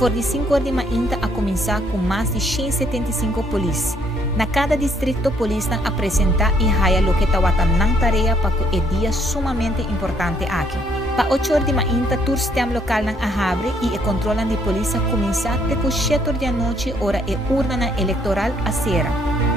For de 5 horas de a começar com mais de 175 polícias. Na cada distrito, polícia apresenta e raia lo que tawata nang tarefa para que é dia sumamente importante aqui. Pa 8 horas de manhã, o sistema local ng ahabre e o controle de polícia começa até com 7 horas da noite, hora e urna eleitoral a sera.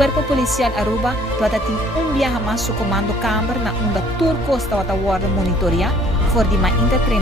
cuerpo policial Aruba toată timp umblia Hamas sub comando camber na unda turco stawata war monitoria for di mai inte de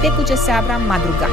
te cuce abra madruga.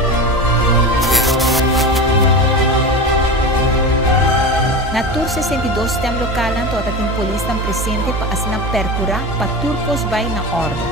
Na tur 62 stem local na toată timp polis tam presente pa asina percura pa turcos bai na ordo.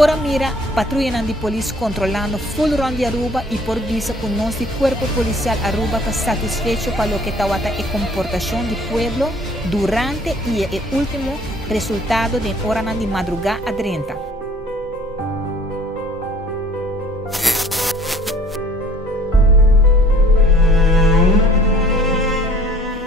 Por a mira, patrulha de polícia controlando full round de Aruba e por visa com nós de corpo policial Aruba está satisfeito para o que está a comportação do pueblo durante e o último resultado de hora de madrugada a 30.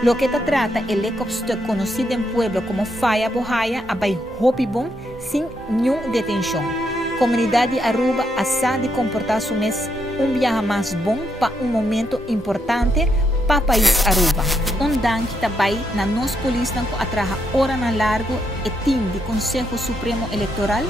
Lo que trata el helicóptero conocido en pueblo como Faya Bohaya abai Hopibon sin nenhuma detenção. Comunidade Aruba assa de comportar su mês um viaje mais bom para um momento importante para o país Aruba. Um dan que também na nos polícia com atraja hora na largo e time de Conselho Supremo Eleitoral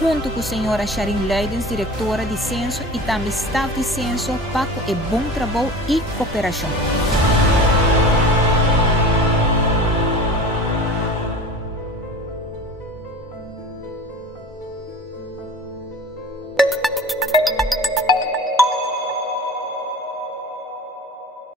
junto com a senhora Sharin Leidens, diretora de censo e também staff de censo para o bom trabalho e cooperação.